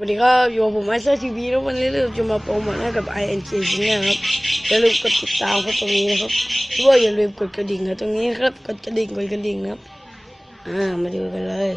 วัสดีครับอยู่กับผมไอเซอร์ทีวีแล้ววันนี้เราจะมาโปรโมทให้กับ INK ชิ้นนะครับอย่าลืมกดติดตามครับตรงนี้นะครับด้วยอย่าลืมกดกระดิ่งครับตรงนี้ครับกดกระดิ่งกดกระดิ่งนะครับอ่ามาดูกันเลย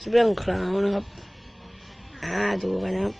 คลิปเรื่องคราวนะครับอ่าดูกันนะครับ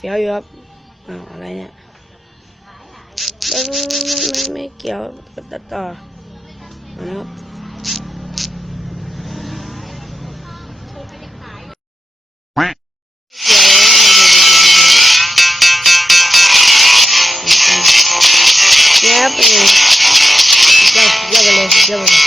เดี๋ยวอยู่ครับอ้าวอะไรเนี่ยไม่ไม่ไม่เกี่ยวกับตัดต่อนะครับ ครับเป็นไงยอดยอดไปเลยยอดไปเลย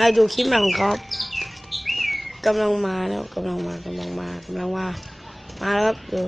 ให้ดูคลิปใหม่ของเขากำลังมาแล้วกำลังมากำลังมากำลังมามาแล้วครับดู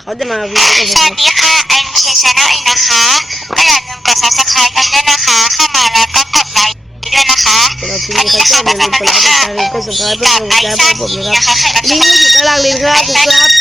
เขาจะมาวิดีโอกับผมสวัสดีค่ะ NK Channel เองนะคะก็อย่าลืมกด subscribe กันด้วยนะคะ เข้ามาแล้วก็กดไลค์ด้วยนะคะสำหรับคลิปนี้เขาจะอย่าลืมกดไลค์กดแชร์กดซับสไครป์เพื่อเป็นกำลังใจให้พวกผมนะครับลิงก์อยู่ใต้ล่างลิงก์ครับขอบคุณครับ